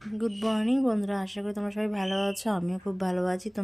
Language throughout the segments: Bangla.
গুড মর্নিং বন্ধুরা। আশা করি তোমরা সবাই ভালো আছো, আমিও খুব ভালো আছি। তো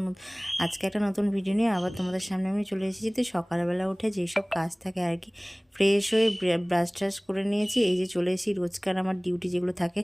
আজকে একটা নতুন ভিডিও নিয়ে আবার তোমাদের সামনে আমি চলে এসেছি। তো সকালবেলা উঠে যেসব কাজ থাকে আর কি ফ্রেশ হয়ে ব্রাশ ট্রাশ করে নিয়েছি। এই যে চলে এসেছি রোজকার আমার ডিউটি যেগুলো থাকে,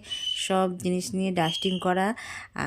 সব জিনিস নিয়ে ডাস্টিং করা।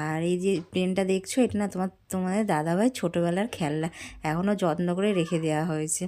আর এই যে প্লেনটা দেখছ, এটা না তোমার তোমাদের দাদাভাই ছোটোবেলার খেলনা এখনও যত্ন করে রেখে দেওয়া হয়েছে।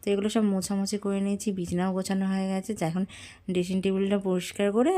তো এগুলো সব মোছামুছি করে নিয়েছি, বিছনাও গোছানো হয়ে গেছে। এখন ড্রেসিং টেবিলটা পরিষ্কার করে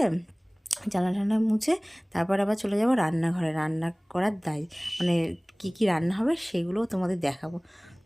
জানলা টানলা মুছে তারপর আবার চলে যাব রান্নাঘরে। রান্না করার দায় মানে কি কি রান্না হবে সেগুলোও তোমাদের দেখাবো।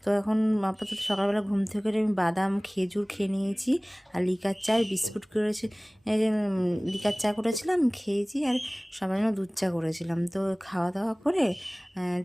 তো এখন আপাতত সকালবেলা ঘুম থেকে আমি বাদাম, খেজুর খেয়ে নিয়েছি আর লিকার চা, বিস্কুট করেছি। লিকার চা করেছিলাম, খেয়েছি আর সবার জন্য দুধ চা করেছিলাম। তো খাওয়া দাওয়া করে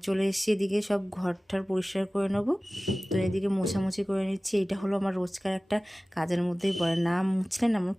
চলে এসেছি এদিকে সব ঘরটার পরিষ্কার করে নেব। তো এদিকে মোছামুছি করে নিচ্ছি। এটা হলো আমার রোজকার একটা কাজের মধ্যেই পড়ে। না মুছলে না আমার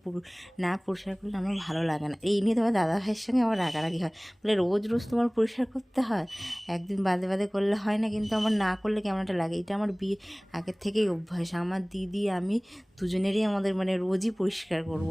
না পরিষ্কার করলে আমার ভালো লাগে না। এই নিয়ে তোমার দাদা ভাইয়ের সঙ্গে আমার রাগারাগি হয়। বলে রোজ রোজ তোমার পরিষ্কার করতে হয়? একদিন বাদে বাদে করলে হয় না, কিন্তু আমার না করলে কেমন একটা লাগে? এটা আমার বিয়ে, আগের থেকেই অভ্যাস। আমার দিদি, আমি দুজনেরই আমাদের মানে রোজই পরিষ্কার করব।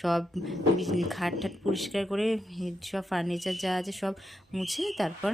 সব খাট ঠাট পরিষ্কার করে, সব ফার্নিচার যা আছে সব মুছে, তারপর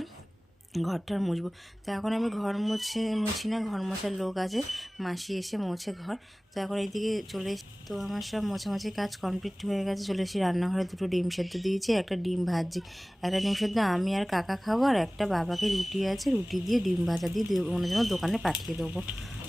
ঘরটা মুছবো। তো এখন আমি ঘর মুছে, মুছি না, ঘর মোছার লোক আছে। মাসি এসে মোছে ঘর। তো এখন এইদিকে চলে তো আমার সব মোছামাছি কাজ কমপ্লিট হয়ে গেছে। চলে এসেছি রান্নাঘরে দুটো ডিম সেদ্ধ দিয়েছি, একটা ডিম ভাজি একটা ডিম সেদ্ধ আমি আর কাকা খাব আর একটা বাবাকে রুটি আছে, রুটি দিয়ে ডিম ভাজা দিয়ে অন্য জন্য দোকানে পাঠিয়ে দেবো।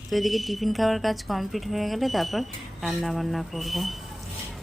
তো এদিকে টিফিন খাওয়ার কাজ কমপ্লিট হয়ে গেলে তারপর রান্না বান্না করব।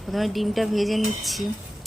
প্রথমে ডিমটা ভেজে নিচ্ছি।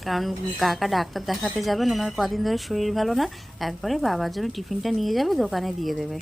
কারণ কাকা ডাক্তার দেখাতে যাবেন, ওনার কদিন ধরে শরীর ভালো না, একবারে বাবার জন্য টিফিনটা নিয়ে যাবে, দোকানে দিয়ে দেবে।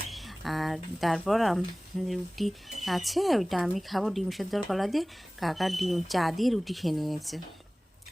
আর তারপর রুটি আছে, ওইটা আমি খাব, ডিম সেদ্ধর কলা দিয়ে, কাকা ডিম, চা দিয়ে রুটি খেয়ে নিয়েছে।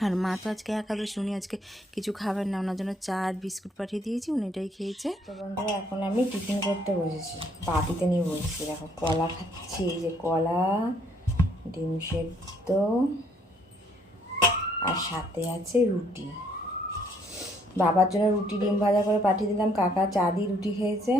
আর মা তো আজকে একাদশ, উনি আজকে কিছু খাবেন না, ওনার জন্য চা আর বিস্কুট পাঠিয়ে দিয়েছি, উনি এটাই খেয়েছে। তো এখন আমি টিফিন করতে বসেছি। পাটিতে নিয়ে বসেছি, দেখো কলা খাচ্ছি, এই যে কলা, ডিম সেদ্ধ আর সাথে আছে রুটি। বাবার জন্য রুটি ডিম ভাজা করে পাঠিয়ে দিলাম, কাকা চা দিয়ে রুটি খেয়েছে।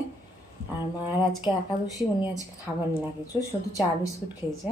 আর মায়ের আজকে একাদশী, উনি আজকে খাবেন না কিছু, শুধু চা, বিস্কুট খেয়েছে।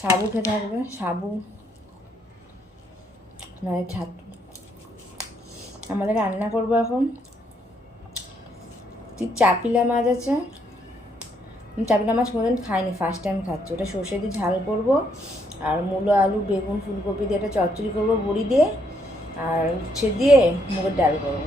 সাবু খেতে থাকবে, সাবু নয়, ছাতু। আমাদের রান্না করব এখন। চাপিলা মাছ আছে, চাপিলা মাছ কোনোদিন খাইনি ফার্স্ট টাইম খাচ্ছি। ওটা সর্ষে দিয়ে ঝাল করব। আর মূলো, আলু, বেগুন, ফুলকপি দিয়ে একটা চচ্চড়ি করব, বড়ি দিয়ে, আর উচ্ছে দিয়ে মুগের ডাল করব।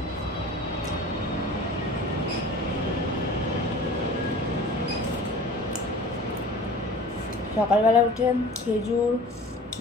সকালবেলা উঠে খেজুর,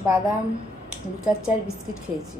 বাদাম লিকার চার বিস্কিট খেয়েছি।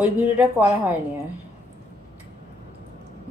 ওই ভিডিওটা করা হয়নি আর।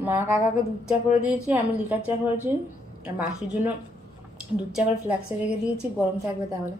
মা কাকাকে দুধ চা করে দিয়েছি, আমি লিকার চা করেছি। আর মাসির জন্য দুধ চা করে ফ্লাক্সে রেখে দিয়েছি, গরম থাকবে তাহলে।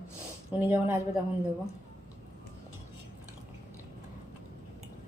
উনি যখন আসবে তখন দেবো।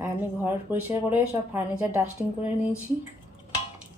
আর আমি ঘর পরিষ্কার করে সব ফার্নিচার ডাস্টিং করে নিয়েছি।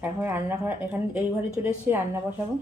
এখন রান্নাঘর এখানে এই ঘরে চলে এসেছি, রান্না বসাবো।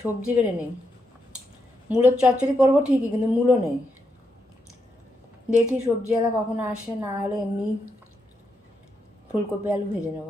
সবজি কেটে নেই। মূলোর চচ্চড়ি করব ঠিকই, কিন্তু মূলো নেই। দেখি সবজিওয়ালা কখন আসে, না হলে এমনি ফুলকপি, আলু ভেজে নেব।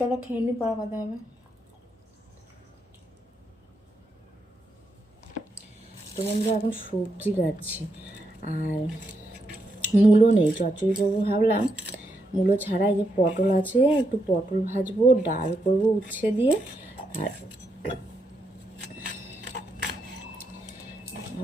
চলো খেয়ে নি, পরে কথা হবে। তো বন্ধুরা এখন সবজি কাটছি, আর মূলো নেই, চচ্চড়ি করব ভাবলাম। মূলো ছাড়া এই যে পটল আছে, একটু পটল ভাজবো, ডাল করব উচ্ছে দিয়ে, আর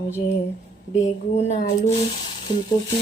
ওই যে বেগুন, আলু, ফুলকপি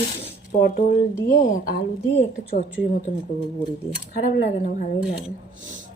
পটল দিয়ে, আলু দিয়ে, একটা চচ্চড়ি মতন করব বড়ি দিয়ে। খারাপ লাগে না, ভালোই লাগে।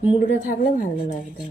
মুড়োটা থাকলে ভালো লাগবে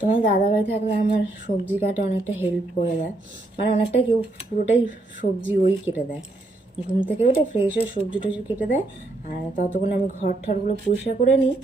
তোমার দাদাভাই থাকলে আমার সবজি কাটে অনেকটা হেল্প করে দেয়। মানে অনেকটা কেউ পুরোটাই সবজি ওই কেটে দেয়। ঘুম থেকে উঠে ফ্রেশ হয়ে সবজি টসবজি কেটে দেয়, আর ততক্ষণ আমি ঘর ঠরগুলো পরিষ্কার করে নিই,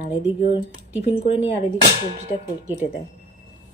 আর এদিকে টিফিন করে নিই, আর এদিকে সবজিটা কেটে দেয়।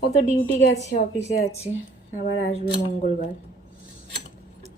ও তো ডিউটি গেছে, অফিসে আছে। আবার আসবে মঙ্গলবার।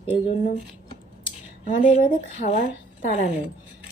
এই জন্য আমাদের এবারে খাওয়ার তাড়া নেই।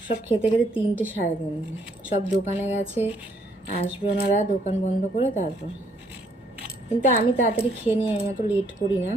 সব খেতে খেতে তিনটে সাড়ে তিনটে। সব দোকানে গেছে, আসবে ওনারা, দোকান বন্ধ করে তারপর। কিন্তু আমি তাড়াতাড়ি খেয়ে নিই, আমি অত লেট করি না।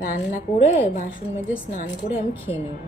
রান্না করে, বাসন মেজে, স্নান করে আমি খেয়ে নেব।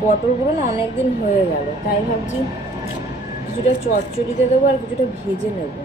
পটলগুলো না অনেক দিন হয়ে গেল। তাই ভাবছি কিছুটা চচ্চড়িতে দেবো আর কিছুটা ভেজে নেব।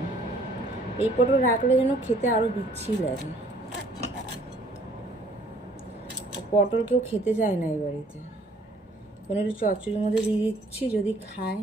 এই পটল রাখলে যেন খেতে আরও বিচ্ছি লাগে। পটল কেউ খেতে চায় না এই বাড়িতে। কোনো একটু চচ্চড়ির মধ্যে দিয়ে দিচ্ছি, যদি খায়।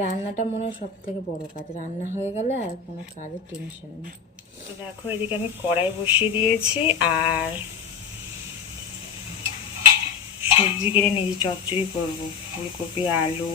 রান্নাটা মনে হয় সব থেকে বড় কাজ। রান্না হয়ে গেলে আর কোনো কাজের টেনশন নেই। তো দেখো, এদিকে আমি কড়াই বসিয়ে দিয়েছি আর সবজি কিনে নিজে চচ্চড়ি করব। ফুলকপি, আলু,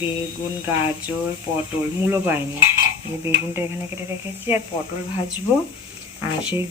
বেগুন, গাজর, পটল, মূলো পাইনি। এই বেগুনটা এখানে কেটে রেখেছি আর পটল ভাজবো। আর সেই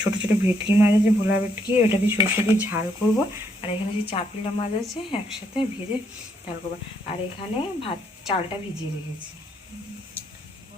ছোট ছোট ভেটকি মাছ আছে, ভোলা ভেটকি, ওটা দিয়ে সরষে দিয়ে ঝাল করব। আর এখানে যে চাপিলা মাছ আছে, একসাথে ভেজে ঝাল করব। আর এখানে ভাত, চালটা ভিজিয়ে রেখেছি।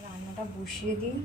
রান্নাটা বসিয়ে দিই।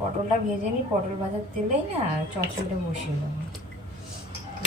পটলটা ভেজে নিই, পটল ভাজার তেলেই না চচড়িটা বসিয়ে দেবো।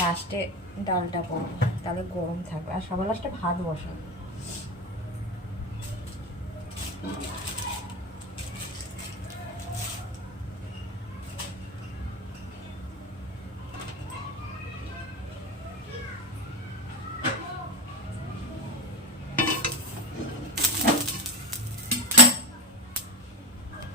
লাস্টে ডালটা পর তাহলে গরম থাকবে। আর সবার লাস্টে ভাত বসাবো।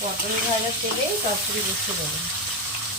পটল ভাজার তেলেই চচ্চড়ি বসিয়ে দেবো।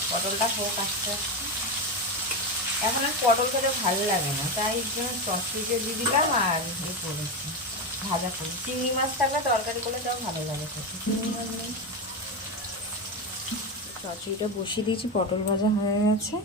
পটলটা হোক আস্তে এখন আর পটল খেতে ভালো লাগে না, তাই জন্য চচ্চড়িটা দিয়ে দিলাম আর ইয়ে করেছি, ভাজা করি। চিংড়ি মাছ থাকলে তরকারি করলে তাও ভালো লাগে খেতে। চিংড়ি মাছ নেই। চচ্চড়িটা বসিয়ে দিয়েছি, পটল ভাজা হয়ে গেছে।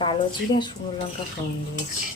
কালো জিরে আর শুকনো লঙ্কা ফোড়ন দিয়েছি।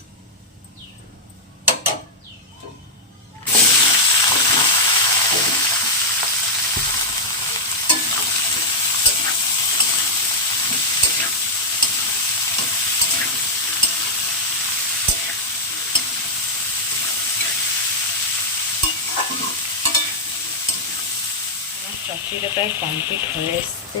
আমার চচ্চড়িটা প্রায় কমপ্লিট হয়ে এসছে।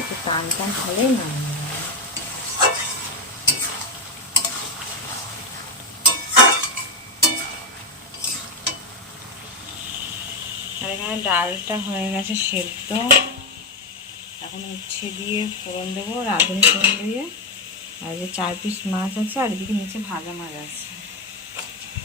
একটু টান টান হলেই না আর এখানে ডালটা হয়ে গেছে সেদ্ধ। এখন উচ্ছে দিয়ে ফোড়ন দেবো, রাঁধুনি ফোড়ন দিয়ে। আর যে চার পিস মাছ আছে, আর এদিকে নিচে ভাজা মাছ আছে।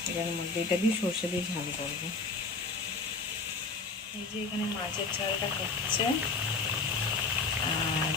এটার মধ্যে, এটা দিয়ে সর্ষে দিয়ে ঝাল করব। এই যে এখানে মাছের ঝালটা হচ্ছে। আর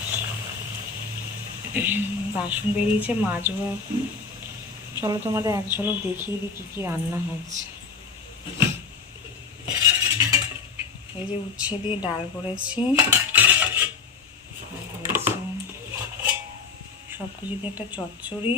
বাসন বেরিয়েছে, মাছ চলো তোমাদের এক ঝলক দেখিয়ে দিই কী কী রান্না হচ্ছে। এই যে উচ্ছে দিয়ে ডাল করেছি। সব কিছু দিয়ে একটা চচ্চড়ি।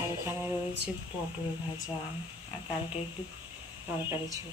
আর এখানে রয়েছে পটল ভাজা। আর কালকে একটু তরকারি ছিল।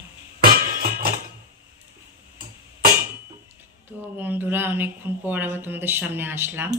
তো বন্ধুরা, অনেকক্ষণ পর আবার তোমাদের সামনে আসলাম।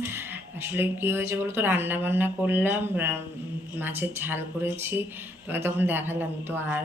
আসলে কী হয়েছে বলো তো রান্না বান্না করলাম মাছের ঝাল করেছি তোমার তখন দেখালাম তো আর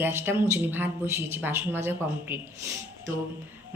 গ্যাসটা মুছিনি ভাত বসিয়েছি, বাসন মাজা কমপ্লিট তো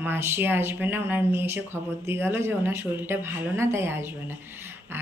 মাসি আসবে না, ওনার মেয়ে এসে খবর দিয়ে গেলো যে ওনার শরীরটা ভালো না, তাই আসবে না।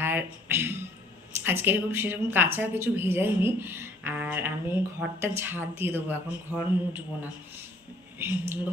আর আজকে এরকম সেরকম কাঁচা কিছু ভেজাইনি। আর আমি ঘরটা ঝাড় দিয়ে দেবো, এখন ঘর মুছবো না।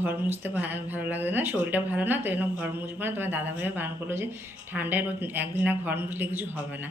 ঘর মুছতে ভালো লাগে না, শরীরটা ভালো না, তো জন্য ঘর মুছবো না। তোমার দাদা ভাইয়া বারণ করল যে ঠান্ডায় রোজ একদিন না ঘর মুছলে কিছু হবে না।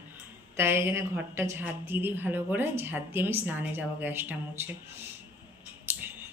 তাই জন্য ঘরটা ঝাড় দিয়ে দিই ভালো করে। ঝাড় দিয়ে আমি স্নানে যাব গ্যাসটা মুছে।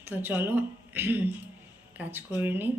তো চলো, কাজ করে নিই।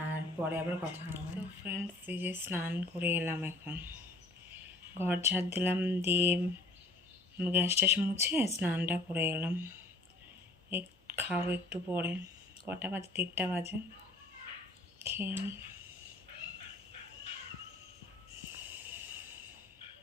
আর পরে আবার কথা হবে। ফ্রেন্ডস এই যে স্নান করে এলাম এখন। ঘর ঝাড় দিলাম, দিয়ে গ্যাস ট্যাস মুছে স্নানটা করে এলাম। এক খাব একটু পরে, কটা বাজে? দেড়টা বাজে। খেয়ে নিই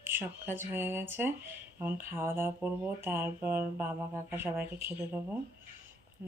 সব কাজ হয়ে গেছে। এখন খাওয়া দাওয়া করব, তারপর বাবা, কাকা সবাইকে খেতে দেবো।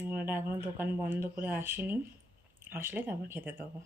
ওরা এখনও দোকান বন্ধ করে আসেনি। আসলে তারপর খেতে দেবো।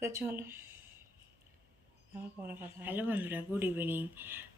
তো চলো। হ্যালো বন্ধুরা, গুড ইভিনিং।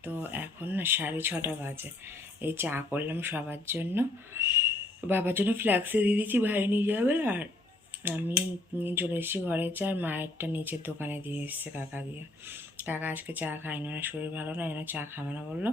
তো এখন না সাড়ে ছটা বাজে। এই চা করলাম সবার জন্য। বাবার জন্য ফ্ল্যাক্সে দিয়ে দিয়েছি, ভাই নিয়ে যাবে। আর আমি নিয়ে চলে এসেছি ঘরে চা। আর মায়েরটা নিচের দোকানে দিয়ে এসছে কাকা দিয়ে কাকা আজকে চা খায়নি না শরীর ভালো না এনে চা খাবে না বলল।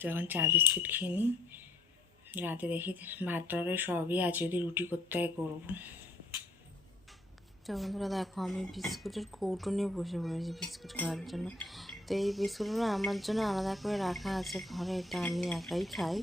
তো এখন চা, বিস্কুট খেয়ে নিই। রাতে দেখি ভাত, তরকারি সবই আছে, যদি রুটি করতে হয় করব। তো বন্ধুরা দেখো, আমি বিস্কুটের কৌটো নিয়ে বসে পড়েছি বিস্কুট খাওয়ার জন্য। তো এই বিস্কুটগুলো আমার জন্য আলাদা করে রাখা আছে ঘরে, এটা আমি একাই খাই।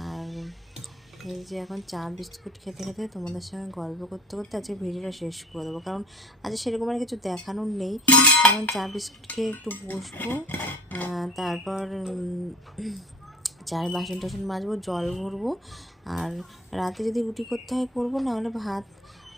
আর এই যে এখন চা, বিস্কুট খেতে খেতে তোমাদের সঙ্গে গল্প করতে করতে আজকে ভিডিওটা শেষ করে দেবো। কারণ আজকে সেরকম আর কিছু দেখানোর নেই। কারণ চা, বিস্কুট খেয়ে একটু বসবো তারপর চায়ের বাসন টাসন মাজবো, জল ভরবো। আর রাতে যদি রুটি করতে হয় করব নাহলে ভাত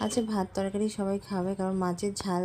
আছে ভাত তরকারি সবাই খাবে, কারণ মাছের ঝাল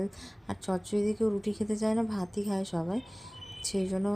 আর চচ্চড়ি দিয়ে কেউ রুটি খেতে চায় না, ভাতই খায় সবাই। সেই জন্য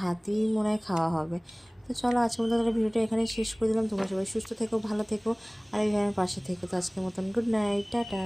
ভাতই মনে হয় খাওয়া হবে। তো চলো আজকে মতো তাহলে ভিডিওটা এখানে শেষ করে দিলাম। তোমরা সবাই সুস্থ থেকো, ভালো থেকো, আর এইভাবে পাশে থেকো। তো আজকের মতন গুড নাইট, টাটা।